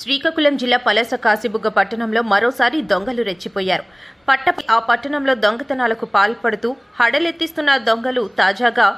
శ్రీకాకుళం జిల్లా పలాస కాశీబుగ్గ పట్టణంలో మరోసారి దొంగలు రెచ్చిపోయారు. పట్ట ఆ పట్టణంలో దొంగతనాలకు పాల్పడుతూ హడలెత్తిస్తున్న దొంగలు తాజాగా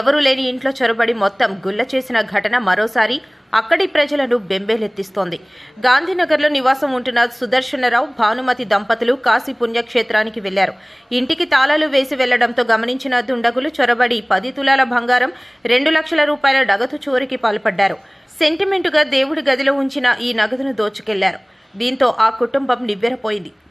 ఎవరూ లేని ఇంట్లో చొరబడి మొత్తం గుల్ల చేసిన ఘటన మరోసారి అక్కడి ప్రజలను బెంబేలెత్తిస్తోంది. గాంధీనగర్లో నివాసం ఉంటున్న సుదర్శనరావు భానుమతి దంపతులు కాశీ పుణ్యక్షేత్రానికి వెళ్ళారు. ఇంటికి తాళాలు వేసి వెళ్ళడంతో గమనించిన దుండగులు చొరబడి పది తులాల బంగారం రెండు లక్షల రూపాయల నగదు చోరికి పాల్పడ్డారు. సెంటిమెంటుగా దేవుడి గదిలో ఉంచిన ఈ నగదును దోచుకెళ్ళారు. దీంతో ఆ కుటుంబం నివ్వెరపోయింది.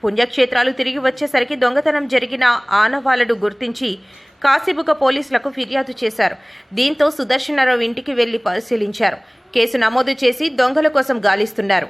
పుణ్యక్షేత్రాలు తిరిగి వచ్చేసరికి దొంగతనం జరిగిన ఆనవాళ్ళను గుర్తించి కాశీబుగ పోలీసులకు ఫిర్యాదు చేశారు. దీంతో సుదర్శనరావు ఇంటికి వెళ్ళి పరిశీలించారు. కేసు నమోదు చేసి దొంగల కోసం గాలిస్తున్నారు.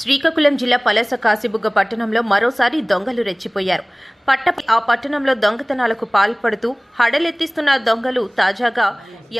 శ్రీకాకుళం జిల్లా పలాస కాశీబుగ్గ పట్టణంలో మరోసారి దొంగలు రెచ్చిపోయారు. పట్ట ఆ పట్టణంలో దొంగతనాలకు పాల్పడుతూ హడలెత్తిస్తున్న దొంగలు తాజాగా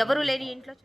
ఎవరూ లేని ఇంట్లో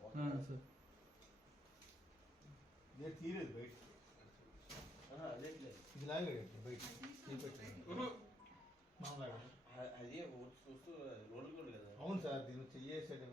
అది చూస్తూ రోడ్లు కూడా కదా. అవును సార్ దీన్ని చెయ్యేసాడు.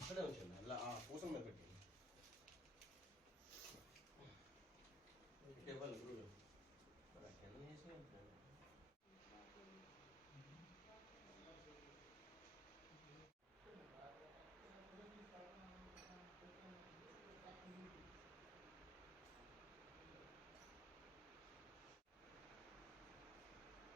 ఇక్కడే ఉంచండి అలా ఆ పూస మీద పెట్టి గురువు మరి అక్కడ చేసి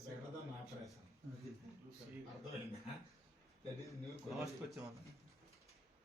ఉంటాడు. బెటర్దాన్ ఆపరేషన్ అర్థమైందా? దట్ ఈస్ న్యూ లాస్ట్కి వచ్చామన్న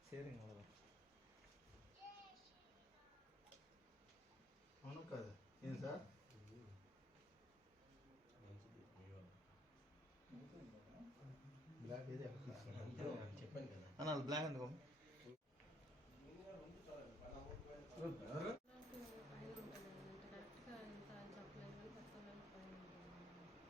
షేరింగ్ అవ్వదు? అవును కదా. ఏం సార్? బ్లాక్ చెప్పాను కదా. అన్న బ్లాక్ ఎందుకు?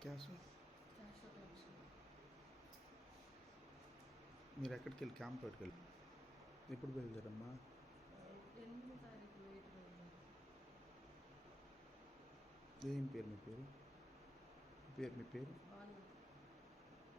క్యాష్ మీరు ఎక్కడికి వెళ్ళి క్యాంప్ పెట్టుకెళ్ళి ఎప్పుడు బయలుదేరమ్మా? ఏం పేరు మీ పేరు? పేరు మీ పేరు?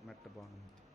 మెట్ట బాగుంది